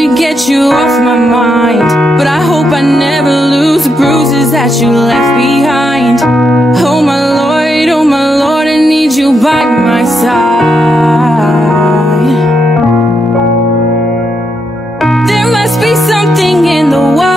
to get you off my mind. But I hope I never lose the bruises that you left behind. Oh my Lord, oh my Lord, I need you by my side. There must be something in the water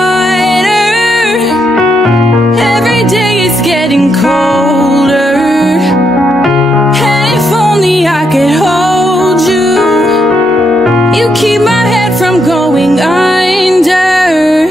You keep my head from going under.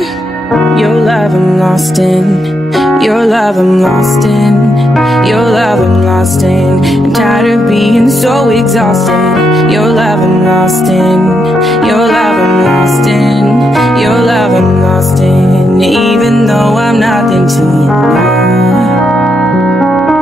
Your love I'm lost in. Your love I'm lost in. Your love I'm lost in. I'm tired of being so exhausted. Your love I'm lost in. Your love I'm lost in. Your love I'm lost in. Even though I'm nothing to you. Now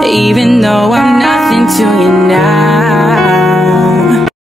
Even though I'm